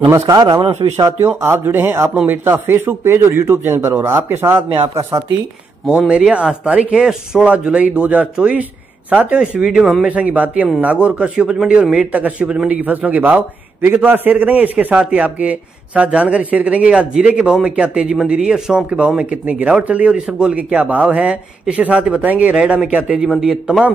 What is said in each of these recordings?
नमस्कार, राम राम सभी साथियों। आप जुड़े हैं आप लोग मेरता फेसबुक पेज और यूट्यूब चैनल पर। और आपके साथ मैं आपका साथी मोहन मेरिया। आज तारीख है 16 जुलाई 2024 साथियों, इस वीडियो में हमेशा की बात हम नागौर कृषि उपज मंडी और मेरता कृषि उपज मंडी की फ़सलों के भाव। विगतवार शेयर करेंगे, इसके साथ ही आपके साथ जानकारी शेयर करेंगे, आज जीरे के भाव में क्या तेज़ी मंदी रही है सौंप के भाव में कितनी गिरावट चल रही है, और इसब गोल के क्या भाव है, इसके साथ ही बताएँगे रायडा में क्या तेज़ी मंदी है, तमाम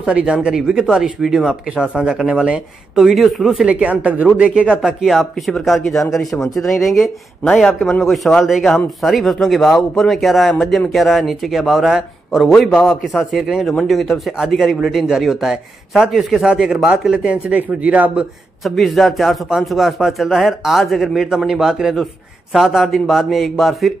सारी जानकारी विगतवार इस वीडियो में आपके साथ साझा करने वाले हैं। तो वीडियो शुरू से लेकर अंत तक ज़रूर देखिएगा, ताकि आप किसी प्रकार की जानकारी से वंचित नहीं रहेंगे, ना ही आपके मन में कोई सवाल रहेगा, हम सारी फ़सलों के भाव, ऊपर में क्या रहा है, मध्य में क्या रहा है, नीचे क्या भाव रहा है और वही भाव आपके साथ शेयर करेंगे जो मंडियों की तरफ़ से आधिकारिक बुलेटिन जारी होता है। साथ ही उसके साथ ही अगर बात कर लेते हैं एनसीडेक्स में जीरा अब छब्बीस हज़ार चार सौ पाँच सौ के आसपास चल रहा है। आज अगर मेरता मंडी बात करें तो सात आठ दिन बाद में एक बार फिर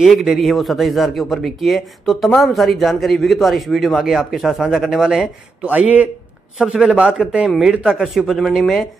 एक डेरी है वो सत्ताईस हज़ार के ऊपर बिकी है। तो तमाम सारी जानकारी विगतवार इस वीडियो में आगे आपके साथ साझा करने वाले हैं। तो आइए सबसे पहले बात करते हैं मेड़ता कृषि उपज मंडी में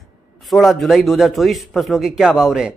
सोलह जुलाई दो हज़ार चौबीस फ़सलों के क्या भाव रहे।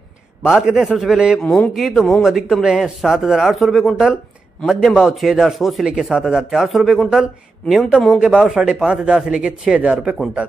बात करते हैं सबसे पहले मूंग की। तो मूंग अधिकतम रहे हैं सात हज़ार आठ सौ रुपये कुंटल मध्यम भाव छह हज़ार सौ से लेकर सात हज़ार चार सौ रुपये कुंटल, न्यूनतम मूंग के भाव साढ़े पाँच हज़ार से लेकर छह हज़ार रुपये कुंटल।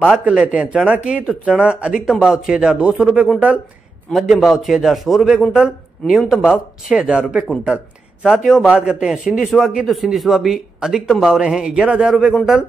बात कर लेते हैं चना की तो चना अधिकतम भाव छह हज़ार दो सौ रुपये कुंटल, मध्यम भाव छह हज़ार सौ रुपये कुंटल, न्यूनतम भाव छह हज़ार रुपये कुंटल। साथियों, बात करते हैं सिंधी सुहा की तो सिंधी सुहा भी अधिकतम भाव रहे हैं ग्यारह हज़ार रुपये कुंटल,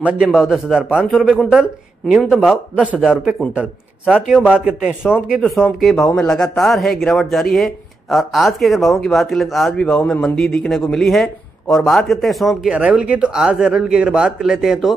मध्यम भाव दस हज़ार पाँच सौ रुपये कुंटल, न्यूनतम भाव दस हज़ार रुपये कुंटल। साथियों, बात करते हैं सौंप की तो सौंप के भाव में लगातार है, गिरावट जारी है। और आज के अगर भावों की बात करें तो आज भी भावों में मंदी दिखने को मिली है। और बात करते हैं सौंप की अराइवल की तो आज अराइवल की अगर बात कर लेते हैं तो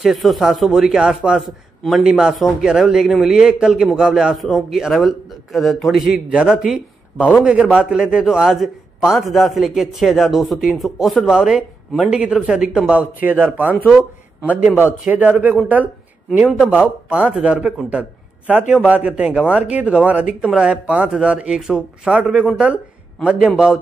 600-700 बोरी के आसपास मंडी में आज सौंप की अराइवल देखने को मिली है। कल के मुकाबले आज सौंप की अराइवल थोड़ी सी ज़्यादा थी। भावों की अगर बात कर लेते हैं तो आज पाँच हज़ार से लेकर छः हज़ार दो सौ तीन सौ औसत भाव रहे। मंडी की तरफ़ से अधिकतम भाव छः हज़ार पाँच सौ, मध्यम भाव छः हज़ार रुपये कुंटल, न्यूनतम भाव पाँच हज़ार रुपये कुंटल। साथियों, बात करते हैं गंवार की। तो गंवार अधिकतम रहा है पाँच हज़ार एक सौ साठ रुपये कुंटल, मध्यम भाव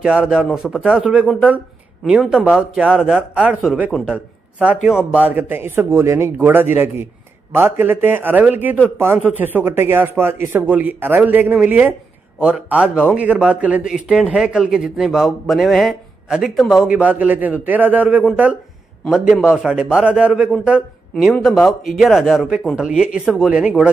चार हज़ार नौ सौ पचास रुपये कुंटल, न्यूनतम भाव चार हज़ार आठ सौ रुपये कुंटल। साथियों, अब बात करते हैं इसब गोल यानी घोड़ा जीरा की। बात कर लेते हैं अराइवल की तो पाँच सौ छः सौ कट्टे के आसपास इस सब गोल की अराइवल देखने मिली है। और आज भावों की अगर बात कर लेते तो स्टैंड है, कल के जितने भाव बने हुए हैं। अधिकतम भावों की बात कर लेते हैं तो तेरह हज़ार रुपये कुंटल, मध्यम भाव साढ़े बारह हज़ार रुपये कुंटल न्यूनतम भाव ग्यारह हज़ार रुपये कुंटल। ये इस सब गोल यानी घोड़ा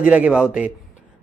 जीरा के भाव थे।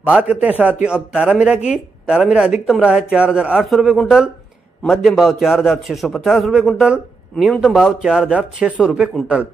बात करते हैं साथियों, अब तारामीरा की। तारामीरा अधिकतम रहा है चार हज़ार आठ सौ रुपये कुंटल, मध्यम भाव चार हज़ार छः सौ पचास रुपये कुंटल, न्यूनतम भाव चार हज़ार छः सौ रुपये कुंटल।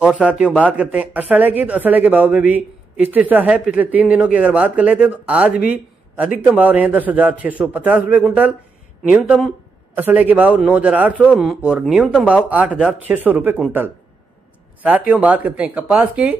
और साथियों, बात करते हैं असड़े की। तो असड़े के भाव में भी स्थिरता है। पिछले तीन दिनों की अगर बात कर लेते हैं तो आज भी अधिकतम भाव रहे हैं दस हज़ार छः सौ पचास रुपये कुंटल, न्यूनतम असड़े के भाव नौ हज़ार आठ सौ और न्यूनतम भाव आठ हज़ार छः सौ रुपये कुंटल। साथियों, बात करते हैं कपास की।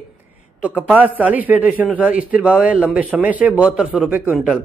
तो कपास चालीस फेडरेशन अनुसार स्थिर भाव है, लंबे समय से बहत्तर सौ रुपये क्विंटल।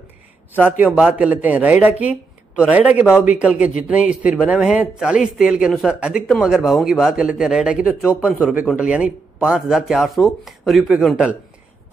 साथियों, बात कर लेते हैं रायडा की। तो रायडा के भाव भी कल के जितने स्थिर बने हुए हैं, चालीस तेल के अनुसार अधिकतम अगर भावों की बात कर लेते हैं रायडा की तो चौपन सौ रुपये क्विंटल, यानी पाँच हज़ार चार सौ रुपये क्विंटल।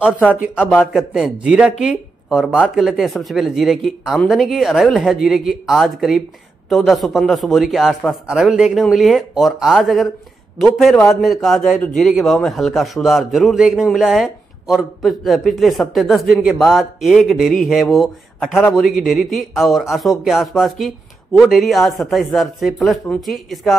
और साथियों, अब बात करते हैं जीरा की, और बात कर लेते हैं सबसे पहले जीरे की आमदनी की। अराइवल है जीरे की आज करीब चौदह सौ, पंद्रह सौ बोरी के आसपास अराइवल देखने को मिली है, और आज अगर दोपहर बाद में कहा जाए तो जीरे के भाव में हल्का सुधार ज़रूर देखने को मिला है और पिछले सप्ते दस दिन के बाद एक डेरी है वो, अठारह बोरी की डेरी थी और अशोक के आसपास की, वो डेरी आज सत्ताईस हज़ार से प्लस पहुँची। इसका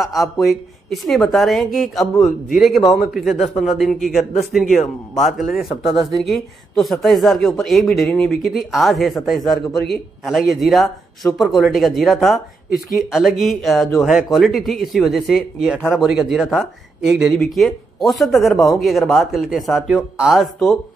आपको एक इसलिए बता रहे हैं कि अब जीरे के भाव में पिछले 10-15 दिन की दस दिन की बात कर लेते हैं, सप्ताह दस दिन की तो सत्ताईस हज़ार के ऊपर एक भी डेरी नहीं बिकी थी। आज है सत्ताईस हज़ार के ऊपर की। हालाँकि ये जीरा, सुपर क्वालिटी का जीरा था, इसकी अलग ही जो है क्वालिटी थी, इसी वजह से ये अठारह बोरी का जीरा था, एक डेरी बिकी है। औसत अगर भावों की अगर बात कर लेते हैं साथियों, आज तो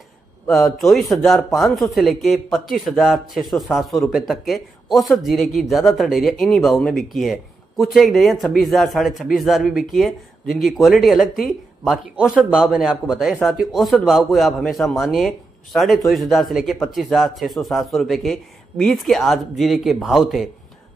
चौबीस हज़ार पाँच सौ से लेके पच्चीस हज़ार छः सौ सात सौ रुपये तक के औसत जीरे की ज़्यादातर डेरिया इन्हीं भावों में बिकी है। कुछ एक डेरिया छब्बीस हज़ार, साढ़े छब्बीस हज़ार भी बिकी है, जिनकी क्वालिटी अलग थी। बाकी औसत भाव मैंने आपको बताया। साथ ही औसत भाव को आप हमेशा मानिए, साढ़े चौबीस हज़ार से लेकर पच्चीस हज़ार छः सौ, सात सौ रुपये के बीच के आज जीरे के भाव थे।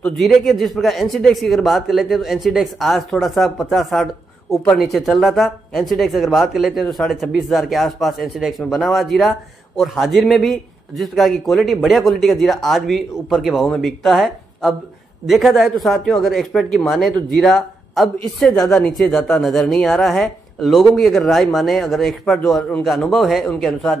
तो जीरे के जिस प्रकार एनसीडेक्स की अगर बात कर लेते हैं तो एनसीडेक्स आज थोड़ा सा पचास साठ ऊपर नीचे चल रहा था। एनसीडेक्स अगर बात कर लेते हैं तो साढ़े छब्बीस हज़ार के आसपास एनसीडेक्स में बना हुआ जीरा। और हाजिर में भी जिस प्रकार की क्वालिटी बढ़िया क्वालिटी का जीरा आज भी ऊपर के भाव में बिकता है। अब देखा जाए तो साथियों, अगर एक्सपर्ट की माने तो जीरा अब इससे ज़्यादा नीचे जाता नज़र नहीं आ रहा है। लोगों की अगर राय माने, अगर एक्सपर्ट जो उनका अनुभव है, उनके अनुसार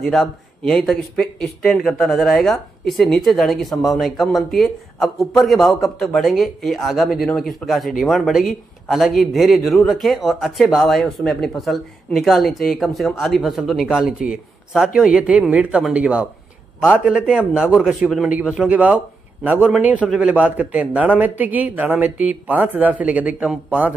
जीरा यहीं तक स्टैंड करता नज़र आएगा। इससे नीचे जाने की संभावनाएँ कम बनती है। अब ऊपर के भाव कब तक बढ़ेंगे, ये आगामी दिनों में किस प्रकार से डिमांड बढ़ेगी, हालाँकि धैर्य ज़रूर रखें और अच्छे भाव आए उसमें अपनी फ़सल निकालनी चाहिए। कम से कम आधी फ़सल तो निकालनी चाहिए। साथियों, ये थे मिड़ता मंडी के भाव। बात कर लेते हैं अब नागौर कृषि उपज मंडी की फ़सलों के भाव। नागौर मंडी में सबसे पहले बात करते हैं दाना मेथी की। दाना मेथी पाँच हज़ार से लेकर अधिकतम पाँच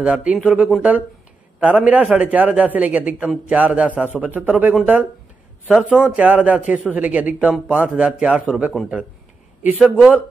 हज़ार तीन सौ रुपए कुंटल। तारा मीरा साढ़े चार हज़ार से लेकर अधिकतम चार हज़ार सात सौ पचहत्तर रुपए कुंटल। सरसों चार हज़ार छह सौ से लेकर अधिकतम पाँच हज़ार चार सौ रुपए कुंटल। इसबगोल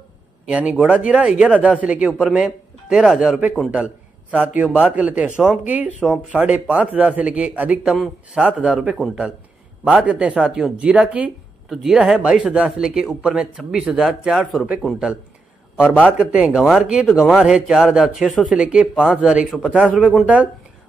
यानी घोड़ा जीरा ग्यारह हज़ार से लेकर ऊपर में तेरह हज़ार रुपए कुंटल। साथियों, बात कर लेते हैं सौंप की। सौंप साढ़े पाँच हज़ार से लेके अधिकतम सात हज़ार रुपए कुंटल। बात करते हैं साथियों, जीरा की। तो जीरा है बाईस हज़ार से लेके ऊपर में छब्बीस हज़ार चार सौ रुपए कुंटल और बात करते हैं गंवार की तो गंवार है चार हज़ार छह सौ से लेके पाँच हज़ार एक सौ पचास रुपए कुंटल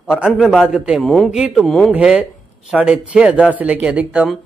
और अंत में बात करते हैं मूंग की तो मूंग है साढ़े छह हज़ार से लेके अधिकतम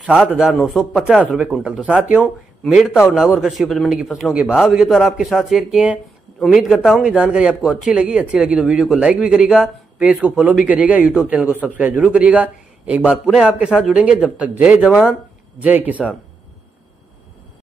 सात हज़ार नौ सौ पचास रुपए कुंटल तो साथियों, मेड़ता और नागौर कृषि उपज मंडी की फ़सलों के भाव विगतवार आपके साथ शेयर किए हैं। उम्मीद करता हूँ कि जानकारी आपको अच्छी लगी। अच्छी लगी तो वीडियो को लाइक भी करिएगा, पेज को फॉलो भी करिएगा, यूट्यूब चैनल को सब्सक्राइब ज़रूर करिएगा। एक बार पुनः आपके साथ जुड़ेंगे। जब तक जय जवान जय किसान।